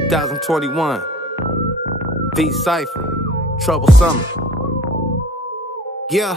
2021. V Cypher. Troublesome. Yeah.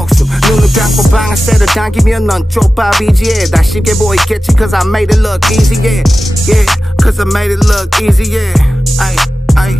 목숨 눈을 감고 방을 새를 당기면 넌 쪽밥이지 yeah. 다 쉽게 보이겠지 cause I made it look easy yeah yeah cause I made it look easy yeah ay, ay.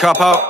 Cop out.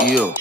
You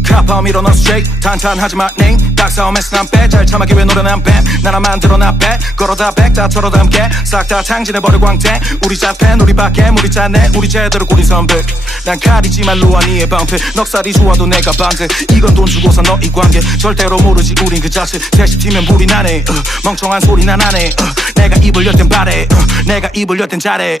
카파 밀어넣어 straight 탄탄하지만 name 닭싸움에서 난빼잘 위해 노래 난빼 나라 만들어 나빼. 걸어다 백다 털어다 함께. 싹 다 탕진해버려 광태. 우리 자팬 우리 밖에. 우리 짜내 우리 제대로 꾸린 선배. 난 칼이지만 루아니의 방패. 넉살이 좋아도 내가 반대 이건 돈 주고 산 너희 관계. 절대로 모르지 우린 그 자체 대시 튀면 불이 나네. 어, 멍청한 소리 나 나네 어, 내가 입을 열땐 바래. 어, 내가 입을 열땐 잘해.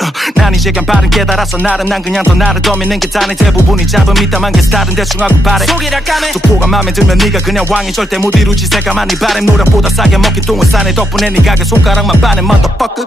어, 난 이제 그냥 빠른 깨달았어 나는 난 그냥 더 나를 더 믿는 게 다네 대부분이 잡음 있다만 게 스타든 대충 하고 바래. 속이라 까매. 도포가 맘에 들면 네가 그냥 왕이. 절대 못 이루지 새까만 네 바램 노력보다 싸게 먹긴 똥을 싸네. 덕분에 네가 그 손가락만 빠네. Motherfucker.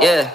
Yeah.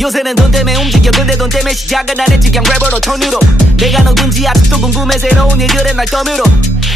요새는 돈 때문에 움직여. 근데 돈 때문에 시작은 안 했지. 그냥 랩으로 톤으로. 내가 누군지 아직도 궁금해. 새로운 일들에 날 떠밀어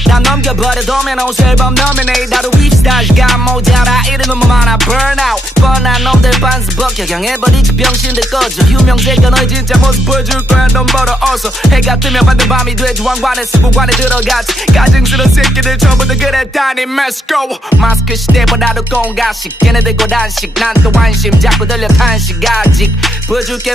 난 넘겨버려 도면 옷 앨범 nominate 나도 립스타 시간 모자라. 이런 놈만 많아 burnout 뻔한 놈들 반스 벗겨 경해버리지 병신들 꺼져. 유명세가 너의 진짜 모습 보여줄 거야. 넌 벌어 어서 해가 뜨면 반대 밤이 되지. 왕관에 수고관에 들어가지. 가증스러운 새끼들 전부 다 그랬다니. Let's go. 마스크 시대보다도 공가식. 걔네들 고단식. 난또 관심. 자꾸 들려 탄식. 아직 보여줄 게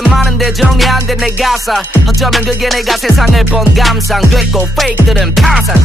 많은데 정리 안 돼 내 가사. 어쩌면 그게 내가 세상을 본 감상. 됐고 페이크들은 파산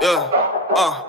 Yeah uh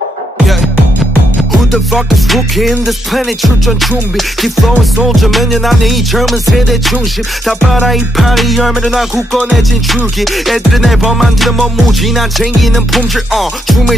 The fuck is rookie in this planet 출전 준비. Keep flowing soldier 몇년 안에 이 젊은 세대 중심. 다 빨아 이 파리 열매로 나 굳건해진 줄기. 애들은 앨범 만드는 뭐 무지 난 챙기는 품질 어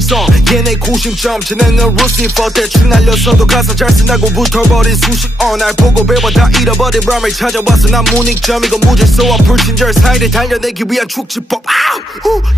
써. 얘네 고심점 쟤네는 루시퍼 대충 날렸어도 가사 잘 쓴다고 붙어버린 수식 어날 보고 배워 다 잃어버린 람을 찾아왔어 난 문익점이고 무질서와 불친절 사이를 달려내기 위한 축지법!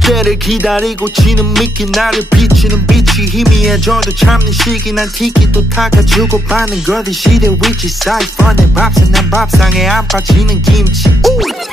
때를 기다리고 지는 미끼 나를 비치는 빛이 희미해져도 참는 시기 난 티키도 타가지고 받는 거들 시대 위치 사이퍼 내 밥상 난 밥상에 안 빠지는 김치. 우!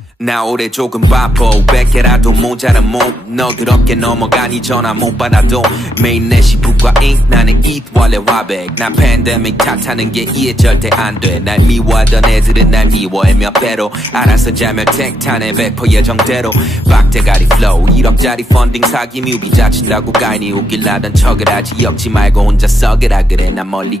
나 올해 조금 바빠. 500개라도 모자란 몸 너그럽게 넘어가니 전화 못 받아도 매일 내시 북 과 잉? 나는 eat 원래 와백 난 팬데믹 탓하는 게 이해 절대 안돼날 미워하던 애들은 날 미워해 몇 배로. 알아서 자멸 택탄에 100% 예정대로. 박대가리 flow 1억짜리 펀딩 사기 뮤비 자친다고 가인이 웃길라던 척을 하지. 엮지 말고 혼자 썩으라 그래. 난 멀리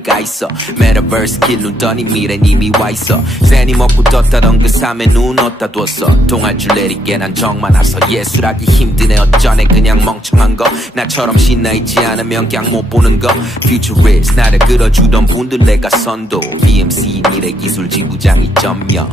가 있어. 메타버스 길 눈떠니 미래는 이미 와 있어. 세니 먹고 떴다던 그 삶에 눈 어디다 뒀어? 동할 줄 내리게. 난 정만 나서 예술하기 힘드네. 어쩌네. 그냥 멍청한 거. 나처럼 신나 있지 않으면 그냥 못 보는 거 Futurist 나를 끌어주던 분들 내가 선도. BMC 미래 기술 지부장이 점령.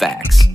Facts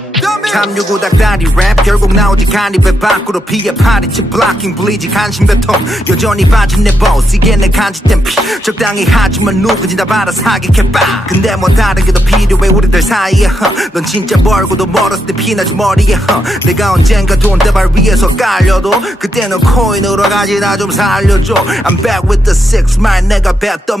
참유구 닭다리 랩 결국 나오지. 간입에 밖으로 피해 파리치 블락킹 블리지 관심 배통 여전히 빠진 내 보스 이게 내 간직된 피. 적당히 하지만 누구지 다 받아 사기캐빠 근데 뭐 다른 게 더 필요해 우리들 사이에. 넌 진짜 멀고도 멀었을 때 피나지 머리에. 내가 언젠가 돈대발 위에서 깔려도 그때는 코인으로 가지 나 좀 살려줘. I'm back with the six 말 내가 뱉던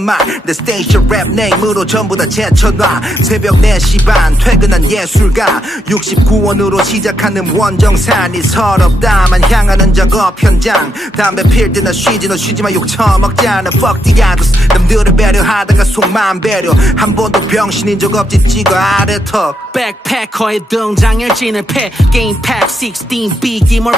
말내 스테이션 랩 네임으로 전부 다 제쳐놔. 새벽 4시 반 퇴근한 예술가. 69 원으로 시작하는 원정산이 서럽다만 향하는 작업 현장. 담배 필 때나 쉬지 너 쉬지마 욕 처먹잖아. Fuck the others. 남들을 배려하다가 속만 배려. 한 번도 병신인 적 없지 찍어 아래턱. 백패커의 등장일진을 패. 게임 팩 16 비기물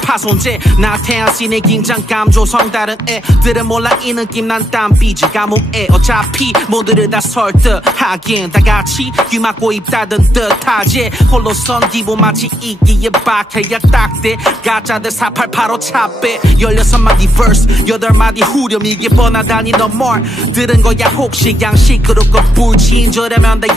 파손제. 나태한 신의 긴장감 조성 다른 애들은 몰라 이 느낌 난 땀삐지 감옥에 어차피 모두를 다 설득하긴 다 같이 귀 막고 입다든 듯하지. 홀로 선 기분 마치 이기에 박혀야 딱대 가짜들 488로 차빼. 16마디 verse 8마디 후렴 이게 뻔하다니 너뭘 들은 거야 혹시 양식으로 껏불 친절하면 다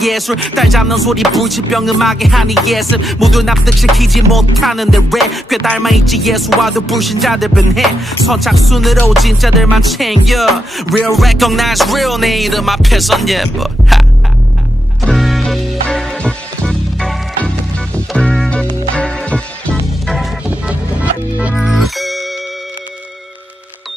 예술. 딸 잡는 소리 불치병 음악에 하니 예습 모두 납득시키지 못하는데 왜꽤 닮아있지 예수와도 불신자들 변해. 선착순으로 진짜들만 챙겨. Real recognize real 내 이름 앞에선 예뻐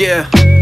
Yeah.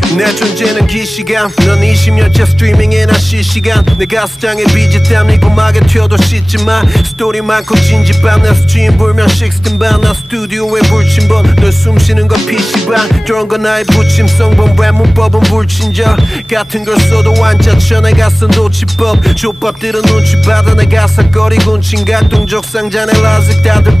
내 존재는 기시간. 넌 20년째 스트리밍에 나 실시간. 내 가스장에 비지 땀 리폼하게 튀어도 씻지마 스토리 많고 진지반. 나 스트림 불면 식스틴반. 나 스튜디오에 불침번 널 숨쉬는 건 PC방 저런 건 나의 부침성 본 랩 문법은 불친절. 같은 걸 써도 완자쳐 내가 쓴 도치법. 족밥들은 눈치 받아 내 가사거리 군침 각동 적 상자내 라식 다들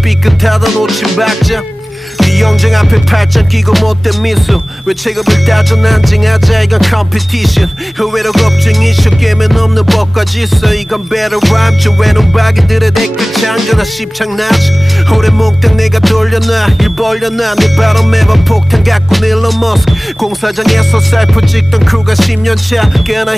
삐끗하던 오침 박자 네 영정 앞에 팔짱 끼고 못된 미수 왜 체급을 따져 난징하자 이건 컴피티션 의외로 겁쟁이 쇼게임엔 없는 법까지 있어. 이건 better rhyme 저 외눈박이들의 댓글 창조나 십창나지. 오래 몽땅 내가 돌려놔 일 벌려놔. 내 바로 매번 폭탄 갖고 일론 머스크. 공사장에서 살포 찍던 크루가 10년차. 꽤나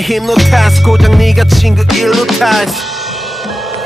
힘노타스 고장 네가 친구 일로 타이스.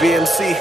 BMC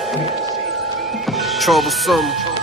Troublesome